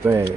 对，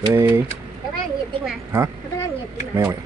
对，有看到你眼睛吗？啊，有看到你眼睛吗？没有耶，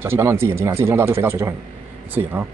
小心不要弄你自己眼睛啊！自己弄到这个肥皂水就很刺眼啊。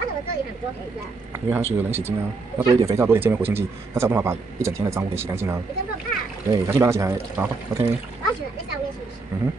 为什么这里很多肥皂？因为它是冷洗精啊，要多一点肥皂，多一点界面活性剂，它才有办法把一整天的脏污给洗干净啊。你真可怕！对，小心不要拿起来。好，OK，我要洗在上面是不是？嗯哼，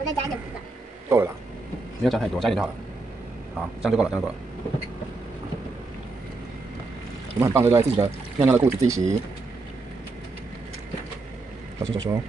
我再加一点肥皂。够了啦，不要加太多，加一点就好了。好，这样就够了，这样就够了。我们很棒，对不对？自己的尿尿的裤子自己洗，小熊小心哦。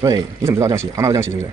对，你怎么知道这样洗？蛤蟆都这样洗是不是？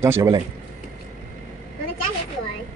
这样洗会不会累？我再加点水。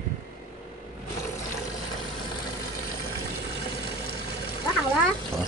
我好了，好了，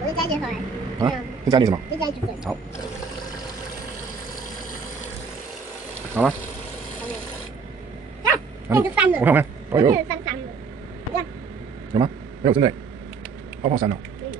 我再加一点水。啊，再加点什么？再加一点水。好，好吗？啊，那个翻了。我看我看，哎呦，那个翻翻了。你看，有吗？没有，真的耶，泡泡山哦，嗯，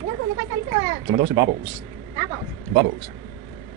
你看裤子快穿错了。怎么都是 bubbles Bubbles，bubbles？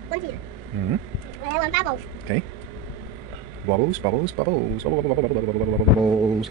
关起来。嗯我来玩 Bubbles。，OK，bubbles bubbles bubbles bubbles bubbles bubbles，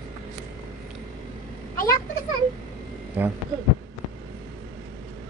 哎呀，这个酸。对啊。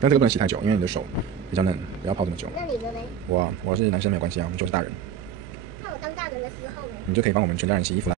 但这个不能洗太久，因为你的手比较嫩，不要泡这么久。那你的呢？我啊我是男生没有关系啊，我们就是大人，那我当大人的时候呢？你就可以帮我们全家人洗衣服啦。